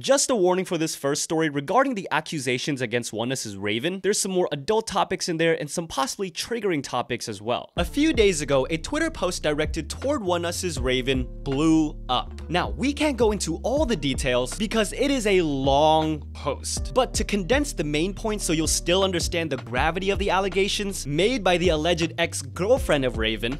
Just a warning for this first story regarding the accusations against ONEUS's RAVN. There's some more adult topics in there and some possibly triggering topics as well. A few days ago, a Twitter post directed toward ONEUS's RAVN blew up. Now, we can't go into all the details because it is a long post. But to condense the main points so you'll still understand the gravity of the allegations made by the alleged ex-girlfriend of RAVN,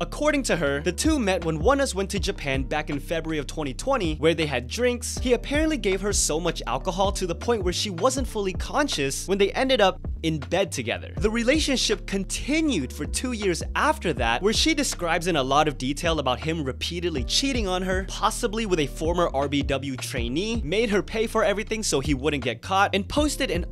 according to her, the two met when ONEUS went to Japan back in February of 2020 where they had drinks. He apparently gave her so much alcohol to the point where she wasn't fully conscious when they ended up in bed together. The relationship continued for two years after that, where she describes in a lot of detail about him repeatedly cheating on her, possibly with a former RBW trainee, made her pay for everything so he wouldn't get caught, and posted an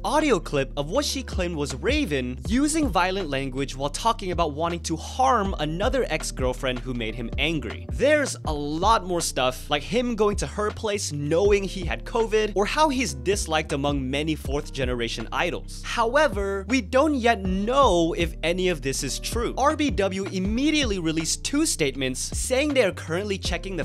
audio clip of what she claimed was RAVN using violent language while talking about wanting to harm another ex-girlfriend who made him angry. There's a lot more stuff, like him going to her place knowing he had COVID, or how he's disliked among many fourth generation idols. However, we don't yet know if any of this is true. RBW immediately released two statements saying they are currently checking the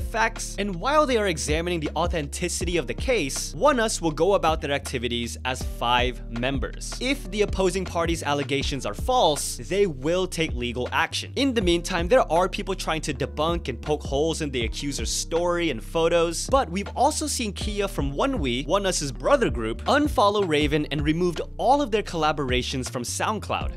facts, and while they are examining the authenticity of the case, ONEUS will go about their activities as five members. If the opposing party's allegations are false, they will take legal action. In the meantime, there are people trying to debunk and poke holes in the accuser's story and photos, but we've also seen Kia from ONEWE, ONEUS's brother group, unfollow RAVN and removed all of their collaborations from SoundCloud.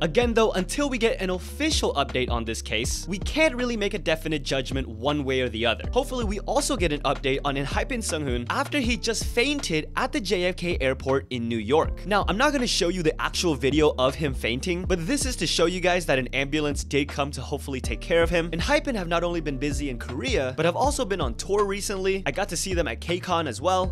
Again though, until we get an official update on this case, we can't really make a definite judgment one way or the other. Hopefully we also get an update on Enhypen Sunghoon after he just fainted at the JFK airport in New York. Now, I'm not gonna show you the actual video of him fainting, but this is to show you guys that an ambulance did come to hopefully take care of him. Enhypen have not only been busy in Korea, but have also been on tour recently. I got to see them at KCON as well.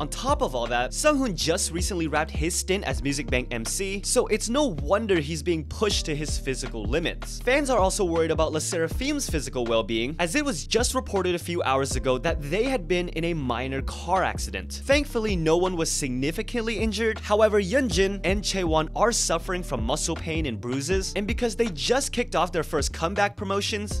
On top of all that, Sunghoon just recently wrapped his stint as Music Bank MC, so it's no wonder he's being pushed to his physical limits. Fans are also worried about LE SSERAFIM's physical well-being, as it was just reported a few hours ago that they had been in a minor car accident. Thankfully, no one was significantly injured. However, Yunjin and Chaewon are suffering from muscle pain and bruises, and because they just kicked off their first comeback promotions,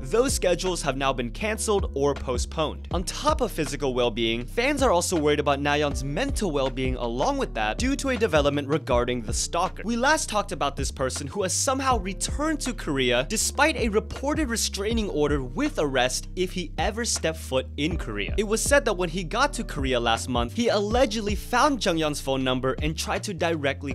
those schedules have now been cancelled or postponed. On top of physical well-being, fans are also worried about Nayeon's mental well-being along with that due to a development regarding the stalker. We last talked about this person who has somehow returned to Korea despite a reported restraining order with arrest if he ever stepped foot in Korea. It was said that when he got to Korea last month, he allegedly found Jeongyeon's phone number and tried to directly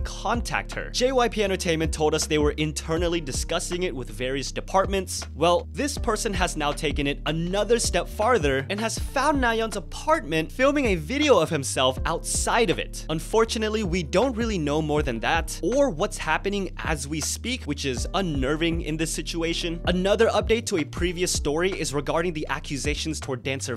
contact her. JYP Entertainment told us they were internally discussing it with various departments. Well, this person has now taken it another step farther and has found Nayeon's apartment filming a video of himself outside of it. Unfortunately, we don't really know more than that or what's happening as we speak, which is unnerving in this situation. Another update to a previous story is regarding the accusations toward dancer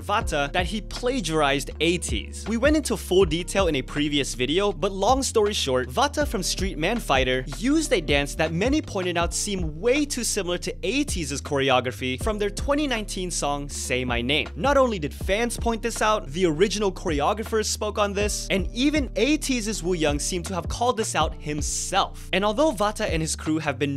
Vata that he plagiarized ATEEZ. We went into full detail in a previous video, but long story short, Vata from Street Man Fighter used a dance that many pointed out seemed way too similar to ATEEZ's choreography from their 2019 song Say My Name. Not only did fans point this out, the original choreographers spoke on this, and even ATEEZ's Wooyoung seemed to have called this out himself. And although Vata and his crew have been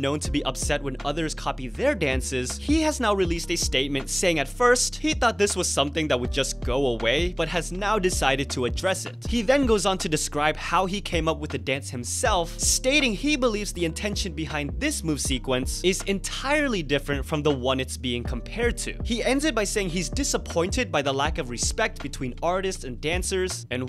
known to be upset when others copy their dances, he has now released a statement saying at first he thought this was something that would just go away, but has now decided to address it. He then goes on to describe how he came up with the dance himself, stating he believes the intention behind this move sequence is entirely different from the one it's being compared to. He ends it by saying he's disappointed by the lack of respect between artists and dancers, and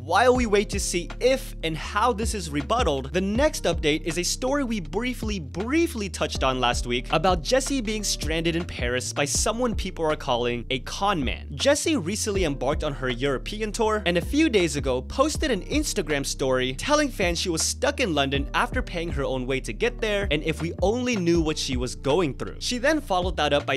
while we wait to see if and how this is rebutted, the next update is a story we briefly, briefly touched on last week about Jessi being stranded in Paris by someone people are calling a con man. Jessi recently embarked on her European tour, and a few days ago posted an Instagram story telling fans she was stuck in London after paying her own way to get there, and if we only knew what she was going through. She then followed that up by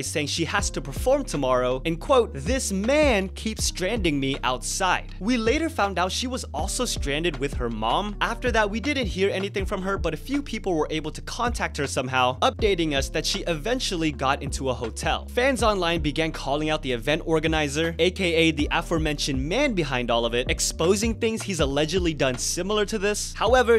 saying she has to perform tomorrow, and quote, this man keeps stranding me outside. We later found out she was also stranded with her mom. After that, we didn't hear anything from her, but a few people were able to contact her somehow, updating us that she eventually got into a hotel. Fans online began calling out the event organizer, aka the aforementioned man behind all of it, exposing things he's allegedly done similar to this. However,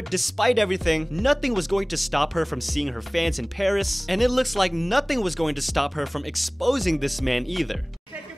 despite everything, nothing was going to stop her from seeing her fans in Paris, and it looks like nothing was going to stop her from exposing this man either.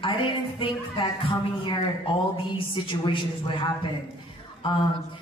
I didn't think that coming here, and all these situations would happen. Um,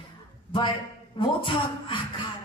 But we'll talk. Oh God.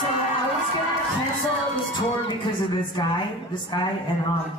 So I was gonna cancel this tour because of this guy, this guy, and um,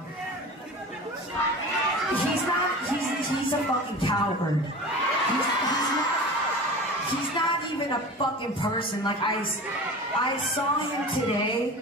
he's not, he's he's a fucking coward. He's, he's not, he's not even a fucking person. Like I, I saw him today,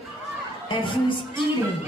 and he was eating,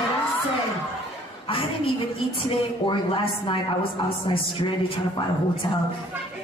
and I said. I didn't even eat today or last night. I was outside stranded trying to find a hotel. You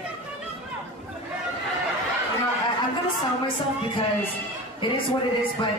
know, I, I'm gonna sell myself because it is what it is, but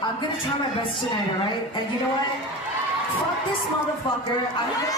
I'm gonna try my best tonight, alright? And you know what? Fuck this motherfucker. I'm gonna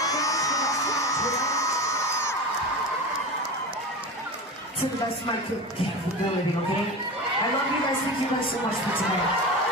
to the best of my cap- capability, okay? I love you guys. Thank you guys so much for tonight.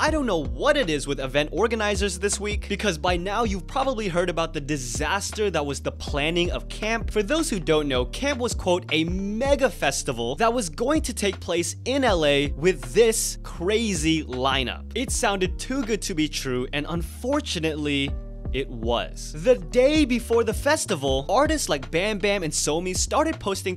I don't know what it is with event organizers this week, because by now you've probably heard about the disaster that was the planning of KAMP. For those who don't know, KAMP was quote a mega festival that was going to take place in LA with this crazy lineup. It sounded too good to be true, and unfortunately, it was. The day before the festival, artists like Bam Bam and Somi started posting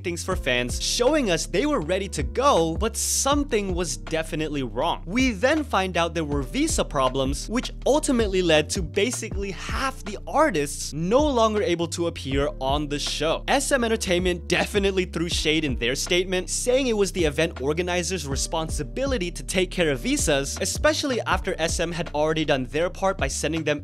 things for fans, showing us they were ready to go, but something was definitely wrong. We then find out there were visa problems, which ultimately led to basically half the artists no longer able to appear on the show. SM Entertainment definitely threw shade in their statement, saying it was the event organizers' responsibility to take care of visas, especially after SM had already done their part by sending them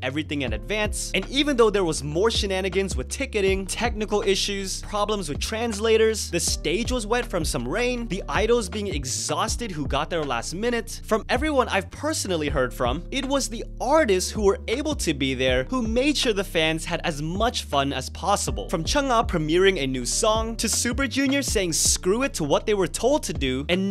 everything in advance. And even though there was more shenanigans with ticketing, technical issues, problems with translators, the stage was wet from some rain, the idols being exhausted who got there last minute, from everyone I've personally heard from, it was the artists who were able to be there who made sure the fans had as much fun as possible. From Chang'e ah premiering a new song, to Super Junior saying screw it to what they were told to do and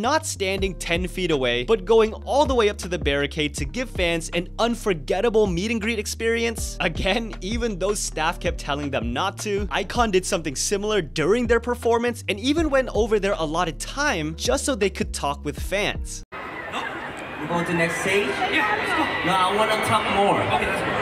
not standing 10 feet away, but going all the way up to the barricade to give fans an unforgettable meet and greet experience. Again, even though staff kept telling them not to, iKON did something similar during their performance and even went over their allotted time just so they could talk with fans. We're going to the next stage? Yeah, let's go. No, I want to talk more. Okay.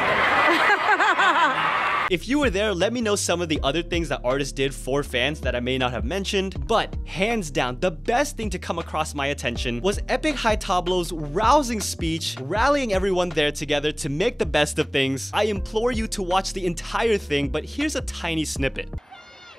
If you were there, let me know some of the other things that artists did for fans that I may not have mentioned, but hands down, the best thing to come across my attention was Epik High Tablo's rousing speech, rallying everyone there together to make the best of things. I implore you to watch the entire thing, but here's a tiny snippet.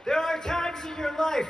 There are times in your life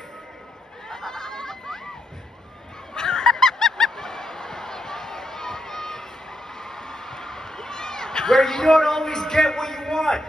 where you don't always get what you want.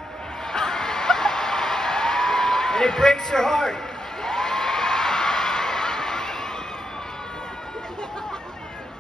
And it breaks your heart.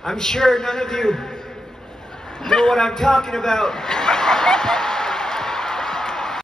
I'm sure none of you know what I'm talking about.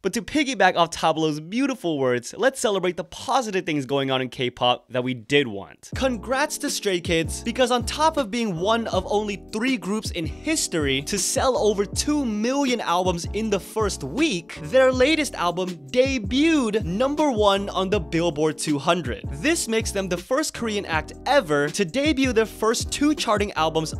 But to piggyback off Tablo's beautiful words, let's celebrate the positive things going on in K-pop that we did want. Congrats to Stray Kids, because on top of being one of only three groups in history to sell over 2 million albums in the first week, their latest album debuted number one on the Billboard 200. This makes them the first Korean act ever to debut their first two charting albums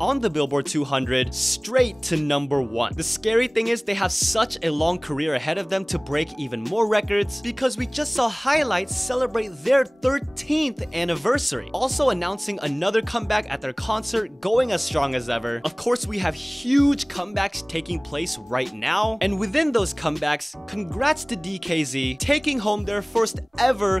on the Billboard 200 straight to number one. The scary thing is they have such a long career ahead of them to break even more records because we just saw Highlights celebrate their 13th anniversary, also announcing another comeback at their concert going as strong as ever. Of course, we have huge comebacks taking place right now, and within those comebacks, congrats to DKZ taking home their first ever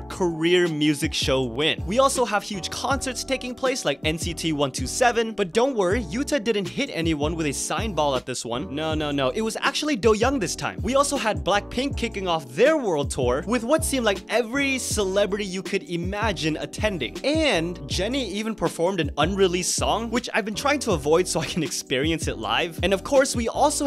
career music show win. We also have huge concerts taking place like NCT 127, but don't worry, Yuta didn't hit anyone with a sign ball at this one. No, no, no, it was actually Do Young this time. We also had Blackpink kicking off their world tour with what seemed like every celebrity you could imagine attending. And Jennie even performed an unreleased song, which I've been trying to avoid so I can experience it live. And of course, we also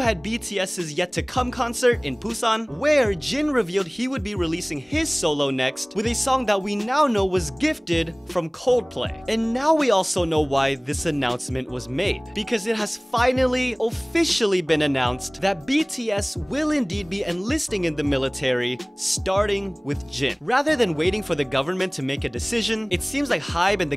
had BTS's Yet to Come concert in Busan, where Jin revealed he would be releasing his solo next with a song that we now know was gifted from Coldplay. And now we also know why this announcement was made, because it has finally officially been announced that BTS will indeed be enlisting in the military, starting with Jin. Rather than waiting for the government to make a decision, it seems like Hybe and the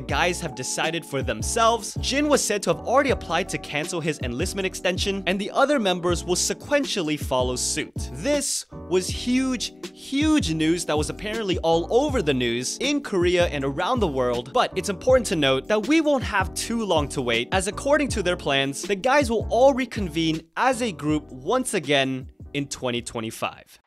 guys have decided for themselves. Jin was said to have already applied to cancel his enlistment extension, and the other members will sequentially follow suit. This was huge, huge news that was apparently all over the news in Korea and around the world, but it's important to note that we won't have too long to wait, as according to their plans, the guys will all reconvene as a group once again in 2025.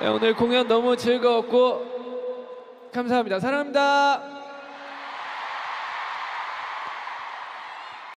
네, 오늘 공연 너무 즐거웠고 감사합니다. 사랑합니다.